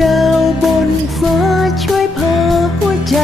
ดาวบนฟ้าช่วยพาหัวใจ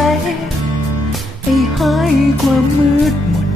ให้หายความมืดมน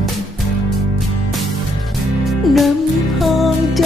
นำทางใจ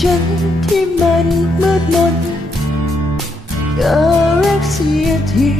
ฉันที่มันมืดมนอย่ารักเสียที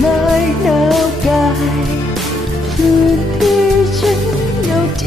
คลายหนาวกายคืนที่ฉันเหงาใจ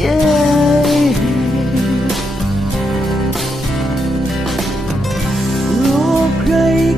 รอใคร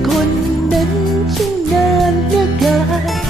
คนนั้นช่างนานเหลือเกิน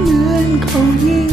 เหมือนเขายิ่ง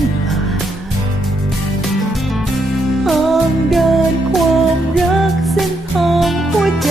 ห่างเดินความรักเส้นทางหัวใจ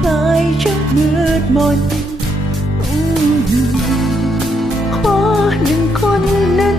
คลายช่างมืดมน ขอหนึ่งคนนั้น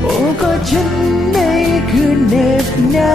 โอ้ก็ฉันในคืนเหน็บหนา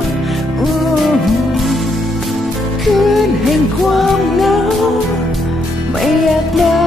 วคืนแห่งความหนาวไม่อยากหนาว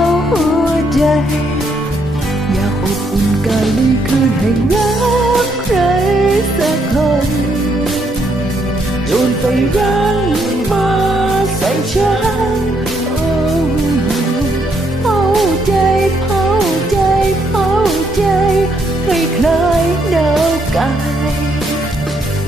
าย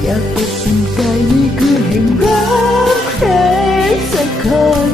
อยากเป็นสิ่งใดนี่คือแห่งรักใครสักคน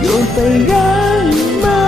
โยนไปรักมา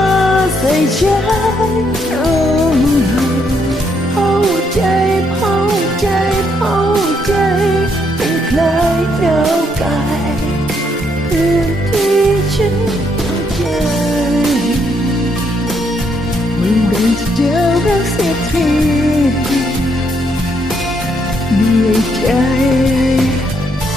ใส่ฉัน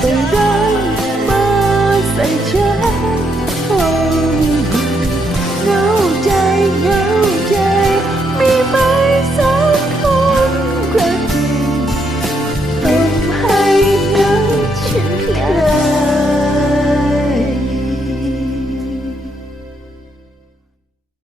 ไปได้มาใส่ใจ